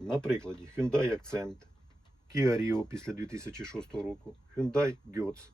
На прикладі Hyundai Accent, Kia Rio після 2006 року, Hyundai Getz.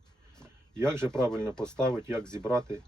Як же правильно поставити, як зібрати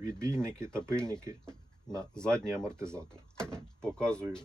відбійники та пильники на задній амортизатор. Показую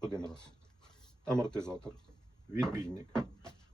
один раз. Амортизатор, відбійник,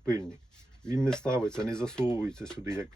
пильник. Він не ставиться, не засовується сюди, як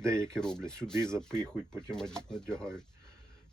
деякі роблять. Сюди запихують, потім надягають.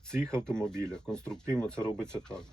В цих автомобілях конструктивно це робиться так.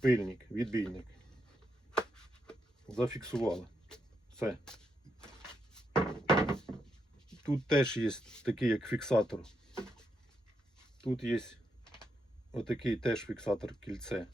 Пильник, відбійник. Зафіксували. Все. Тут теж є такий як фіксатор. Тут є отакий теж фіксатор кільце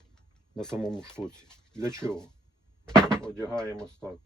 на самому штоці. Для чого? Одягаємо так.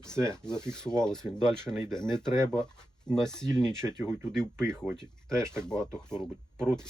Все, зафіксувалось він, далі не йде. Не треба насильничати його туди впихувати. Теж так багато хто робить. Проти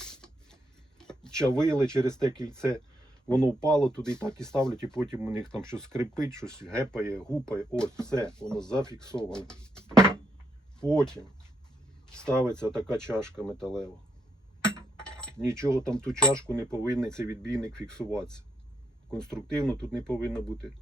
чавили через те кільце, воно впало туди, так і ставлять, і потім у них там щось скрипить, щось гепає, гупає. Ось, все, воно зафіксовано. Потім ставиться така чашка металева. Нічого там ту чашку не повинен цей відбійник фіксуватися. Конструктивно тут не повинно бути,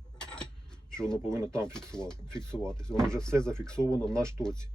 що воно повинно там фіксувати, фіксуватися. Воно вже все зафіксовано на штоці.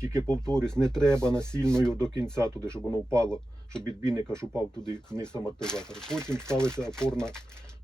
Тільки повторюсь, не треба насильно його до кінця туди, щоб воно впало, щоб відбійник аж упав туди вниз амортизатор. Потім ставиться опорна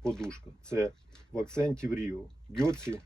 подушка. Це в акценті в Ріо. Гьоці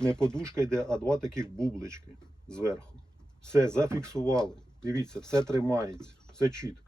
не подушка йде, а два таких бублички зверху. Все зафіксували. Дивіться, все тримається, все чітко.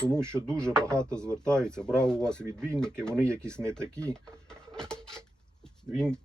Тому що дуже багато звертаються, брав у вас відбійники, вони якісь не такі. Він,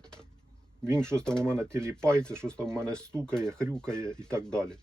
він щось там у мене тіліпається, щось там у мене стукає, хрюкає і так далі.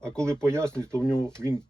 А коли пояснюють, то в нього він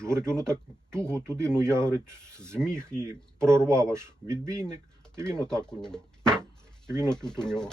говорить, воно так туго туди, ну я говорить, зміг і прорвав аж відбійник, і він отак у нього. І він отут у нього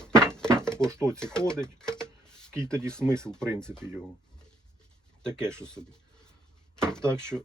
по штоці ходить. Який тоді смисл, в принципі, його. Таке що собі. Так що,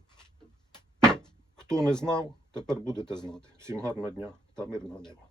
хто не знав, тепер будете знати. Всім гарного дня та мирного неба.